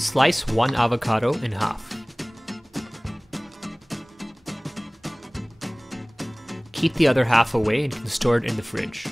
Slice one avocado in half. Keep the other half away and can store it in the fridge.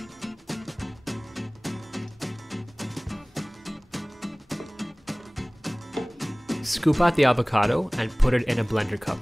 Scoop out the avocado and put it in a blender cup.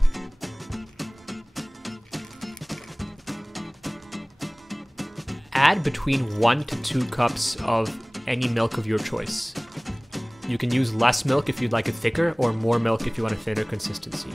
Add between 1 to 2 cups of any milk of your choice. You can use less milk if you'd like it thicker, or more milk if you want a thinner consistency.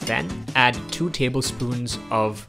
Then add 2 tablespoons of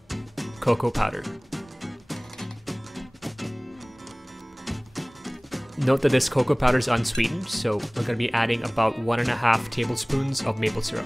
cocoa powder. Note that this cocoa powder is unsweetened, so we're going to be adding about 1.5 tablespoons of maple syrup.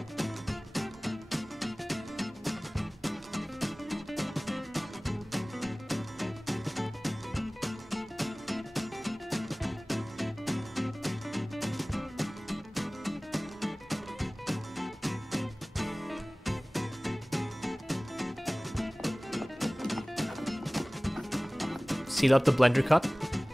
Seal up the blender cup,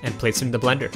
and place it in the blender.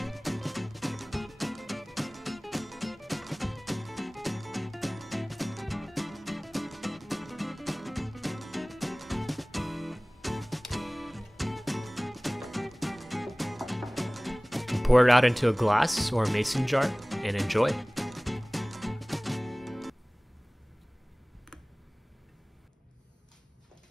Pour it out into a glass or mason jar and enjoy.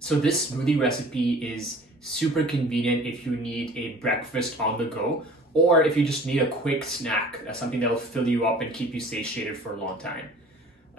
So this smoothie recipe is super convenient if you need a breakfast on the go or if you just need a quick snack, uh, something that'll fill you up and keep you satiated for a long time.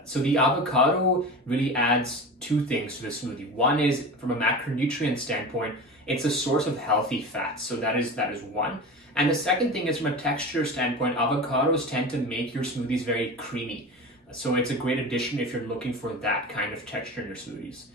So the avocado really adds two things to the smoothie. One is from a macronutrient standpoint, it's a source of healthy fats. So that is that is one. And the second thing is from a texture standpoint, avocados tend to make your smoothies very creamy. So it's a great addition if you're looking for that kind of texture in your smoothies.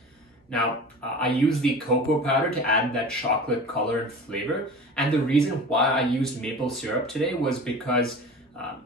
Now, uh, I use the cocoa powder to add that chocolate color and flavor. And the reason why I used maple syrup today was because um,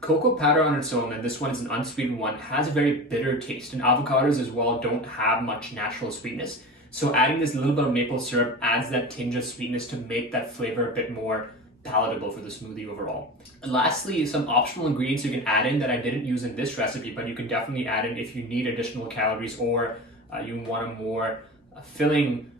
cocoa powder on its own, and this one is an unsweetened one, has a very bitter taste. And avocados as well don't have much natural sweetness. So adding this little bit of maple syrup adds that tinge of sweetness to make that flavor a bit more palatable for the smoothie overall. And lastly, some optional ingredients you can add in that I didn't use in this recipe, but you can definitely add in if you need additional calories or uh, you want a more uh, filling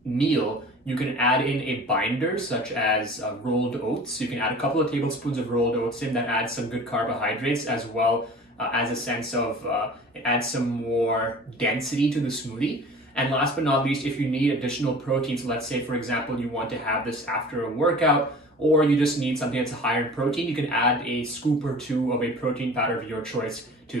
meal, you can add in a binder such as uh, rolled oats. You can add a couple of tablespoons of rolled oats in that adds some good carbohydrates as well uh, as a sense of uh, it adds some more density to the smoothie. And last but not least, if you need additional proteins, let's say for example you want to have this after a workout or you just need something that's higher in protein, you can add a scoop or two of a protein powder of your choice to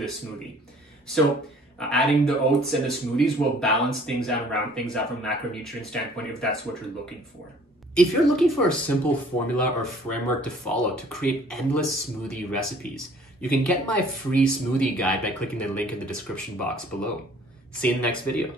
the smoothie. So uh, adding the oats and the smoothies will balance things out and round things out from a macronutrient standpoint if that's what you're looking for. If you're looking for a simple formula or framework to follow to create endless smoothie recipes, you can get my free smoothie guide by clicking the link in the description box below. See you in the next video.